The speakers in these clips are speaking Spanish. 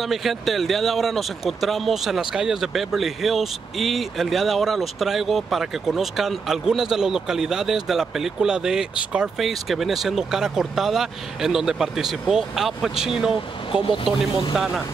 Hola mi gente, el día de ahora nos encontramos en las calles de Beverly Hills y el día de ahora los traigo para que conozcan algunas de las localidades de la película de Scarface que viene siendo cara cortada en donde participó Al Pacino como Tony Montana.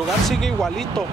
El lugar sigue igualito.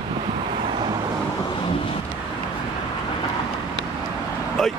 Ay,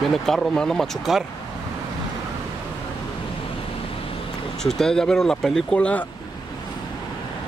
viene carro, me van a machucar. Si ustedes ya vieron la película,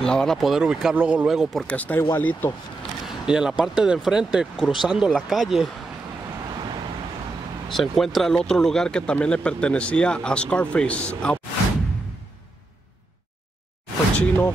la van a poder ubicar luego, luego, porque está igualito. Y en la parte de enfrente, cruzando la calle, se encuentra el otro lugar que también le pertenecía a Scarface, a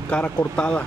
cara cortada.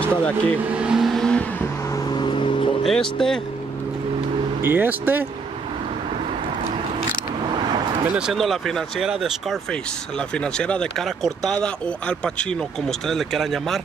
Esta aquí. Este y este viene siendo la financiera de Scarface, la financiera de cara cortada o Al Pacino, como ustedes le quieran llamar.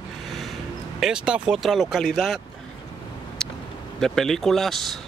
Esta fue otra localidad de películas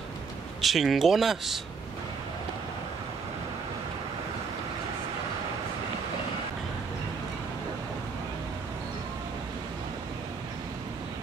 chingonas.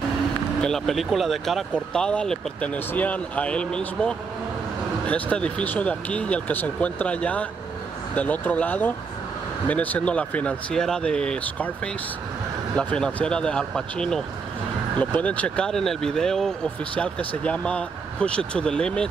que en la película de cara cortada le pertenecían a él mismo. Este edificio de aquí y el que se encuentra allá del otro lado viene siendo la financiera de Scarface, la financiera de Al Pacino. Lo pueden checar en el video oficial que se llama Push It to the Limit.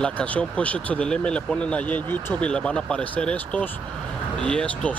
La canción Push It to the Limit le ponen allí en YouTube y le van a aparecer estos y estos.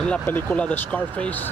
Es la película de Scarface.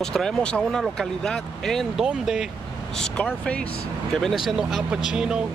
Nos traemos a una localidad en donde Scarface, que viene siendo Al Pacino,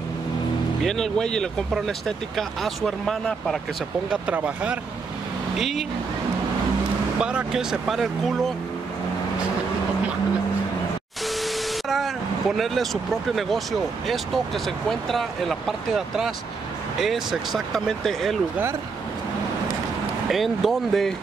viene el güey y le compra una estética a su hermana para que se ponga a trabajar y para que se pare el culo para ponerle su propio negocio. Esto que se encuentra en la parte de atrás es exactamente el lugar en donde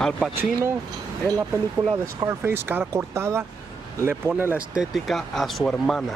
Al Pacino en la película de Scarface, cara cortada, le pone la estética a su hermana.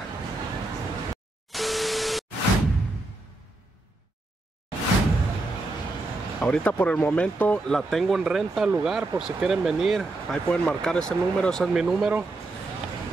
Ahorita por el momento la tengo en renta al lugar por si quieren venir. Ahí pueden marcar ese número, ese es mi número.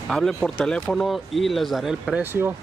Hablen por teléfono y les daré el precio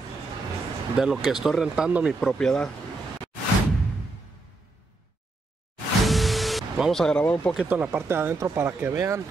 de lo que estoy rentando mi propiedad. Vamos a grabar un poquito en la parte de adentro para que vean.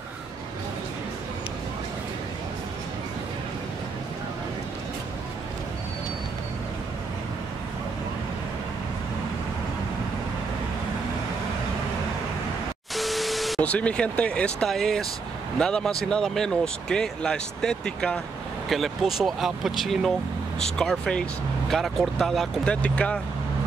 Pues sí, mi gente, esta es nada más y nada menos que la estética que le puso Al Pacino, Scarface, cara cortada, con estética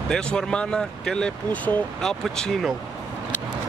de su hermana que le puso Al Pacino.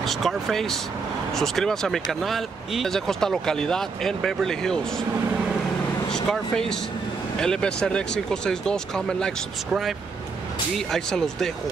Scarface. Suscríbanse a mi canal y les dejo esta localidad en Beverly Hills. Scarface, LBCRX 562, comment, like, subscribe y ahí se los dejo.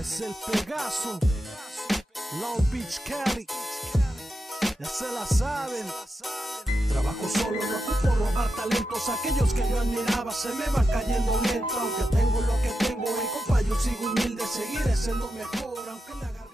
Es el Pegaso, Long Beach, Cali. Ya se la saben. Trabajo solo, no ocupo robar talentos. Aquellos que yo admiraba se me van cayendo lento. Aunque tengo lo que tengo, en compa, yo sigo humilde. Seguiré siendo mejor, aunque la.